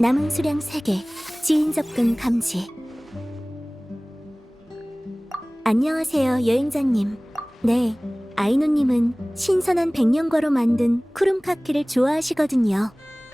남은 수량 3개, 지인 접근 감지. 안녕하세요, 여행자님. 네, 아이노님은 신선한 백년과로 만든 쿠룸카키를 좋아하시거든요.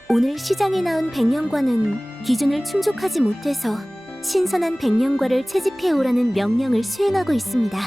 오늘 시장에 나온 백년과는 기준을 충족하지 못해서 신선한 백년과를 채집해 오라는 명령을 수행하고 있습니다.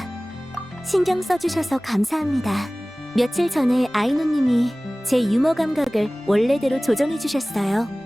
신경 써주셔서 감사합니다. 며칠 전에 아이노님이 제 유머 감각을 원래대로 조정해 주셨어요.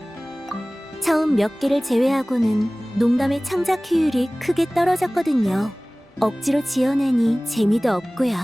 처음 몇 개를 제외하고는 농담의 창작 효율이 크게 떨어졌거든요. 억지로 지어내니 재미도 없고요.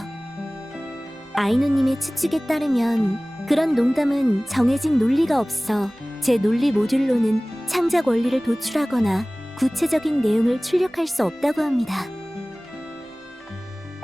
아이노님의 추측에 따르면 그런 농담은 정해진 논리가 없어 제 논리 모듈로는 창작 원리를 도출하거나 구체적인 내용을 출력할 수 없다고 합니다.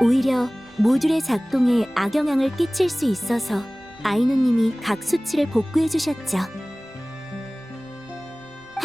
오히려 모듈의 작동에 악영향을 끼칠 수 있어서 아이노님이 각 수치를 복구해 주셨죠.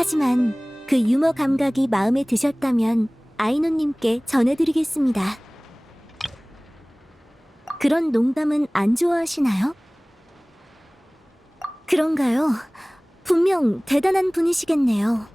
하지만 그 유머 감각이 마음에 드셨다면 아이노님께 전해드리겠습니다. 그런 농담은 안 좋아하시나요? 그런가요? 분명 대단한 분이시겠네요.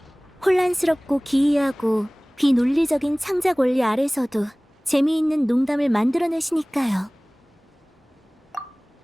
혼란스럽고 기이하고 비논리적인 창작 원리 아래서도 재미있는 농담을 만들어내시니까요.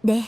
네,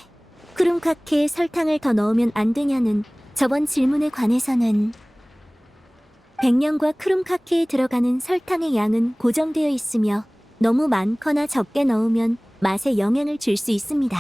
크룸카케에 설탕을 더 넣으면 안 되냐는 저번 질문에 관해서는 백년과 크룸카케에 들어가는 설탕의 양은 고정되어 있으며 너무 많거나 적게 넣으면 맛에 영향을 줄 수 있습니다.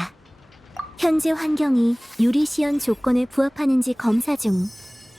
현재 환경이 유리 시연 조건에 부합하는지 검사 중.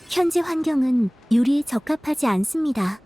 현재 환경은 유리에 적합하지 않습니다.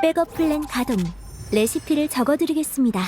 백업 플랜 가동. 레시피를 적어드리겠습니다.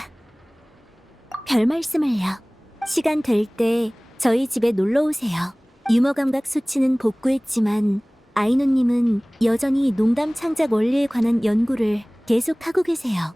별 말씀을요. 시간 될 때 저희 집에 놀러 오세요. 유머 감각 수치는 복구했지만 아이노님은 여전히 농담 창작 원리에 관한 연구를 계속하고 계세요.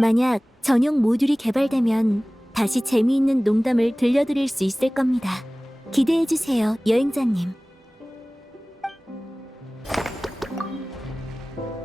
만약 전용 모듈이 개발되면 다시 재미있는 농담을 들려드릴 수 있을 겁니다. 기대해주세요, 여행자님.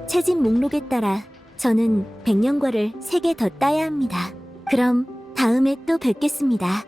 채집 목록에 따라 저는 백년과를 3개 더 따야 합니다. 그럼 다음에 또 뵙겠습니다.